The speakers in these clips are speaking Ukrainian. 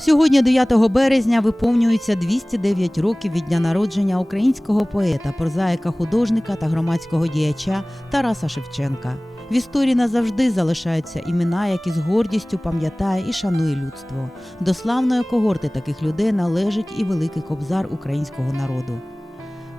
Сьогодні, 9 березня, виповнюється 209 років від дня народження українського поета, прозаїка, художника та громадського діяча Тараса Шевченка. В історії назавжди залишаються імена, які з гордістю пам'ятає і шанує людство. До славної когорти таких людей належить і великий кобзар українського народу.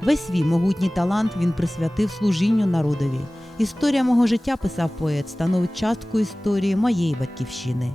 Весь свій могутній талант він присвятив служінню народові. Історія мого життя, писав поет, становить частку історії моєї батьківщини.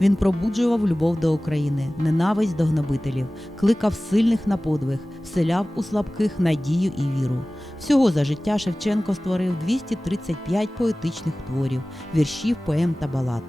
Він пробуджував любов до України, ненависть до гнобителів, кликав сильних на подвиг, вселяв у слабких надію і віру. Всього за життя Шевченко створив 235 поетичних творів, віршів, поем та балад.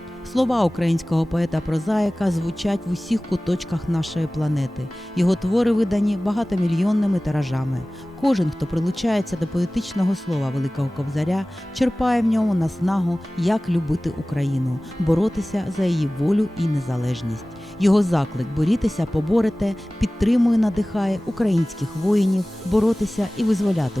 Слова українського поета-прозаїка звучать в усіх куточках нашої планети. Його твори видані багатомільйонними тиражами. Кожен, хто прилучається до поетичного слова Великого Кобзаря, черпає в ньому наснагу, як любити Україну, боротися за її волю і незалежність. Його заклик борітеся, поборете, підтримує, надихає українських воїнів боротися і визволяти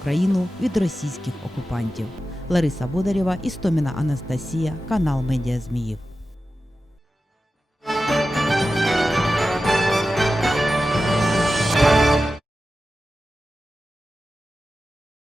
Україну від російських окупантів. Лариса Бодарєва, Істоміна Анастасія, канал Медіа Зміїв.